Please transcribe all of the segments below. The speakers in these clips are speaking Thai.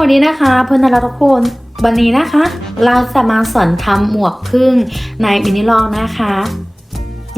วัสดีนะคะเพื่อนๆทุกคนวันนี้นะคะ เราจะมาสอนทำหมวกพึ่งในมินิลองนะคะ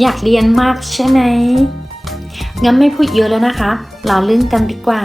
อยากเรียนมากใช่ไหมงั้นไม่พูดเยอะแล้วนะคะ เราเรื่องกันดีกว่า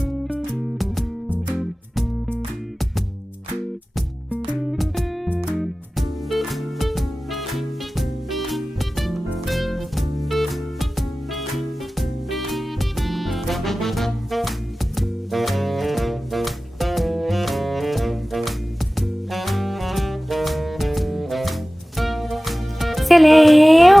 สร็จแล้ว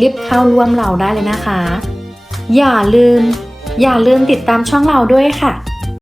รีบเข้าร่วมเราได้เลยนะคะ อย่าลืม อย่าลืมติดตามช่องเราด้วยค่ะ